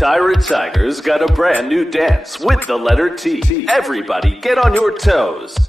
Tyra Tiger's got a brand new dance with the letter T. Everybody get on your toes.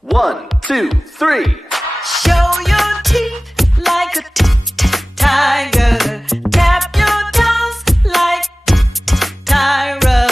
One, two, three. Show your teeth like a t- t- tiger. Tap your toes like t- t- Tyra.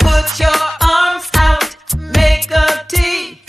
Put your arms out, make a T.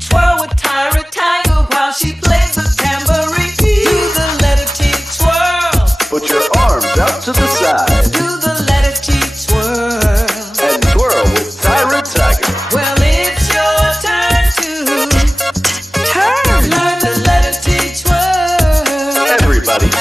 Twirl with Tyra Tiger while she plays the tambourine. Do the letter T twirl. Put your arms out to the side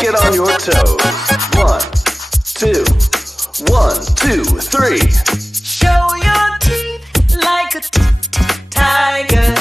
get on your toes. One, two, one, two, three. Show your teeth like a t- t- tiger.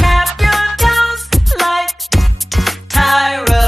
Tap your toes like Tyra.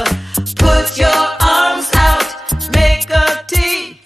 Put your arms out, make a T.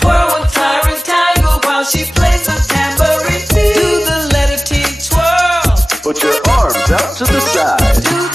Twirl with Tyra Tiger while she plays the tambourine. Do the letter T twirl. Put your arms out to the side Do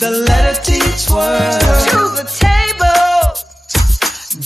the letter T twirl. To the table.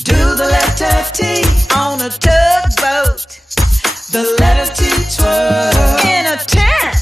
Do the letter T on a tugboat. The letter T twirl in a tent.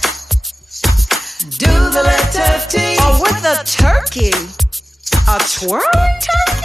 Do the letter T or with a turkey. A twirling turkey?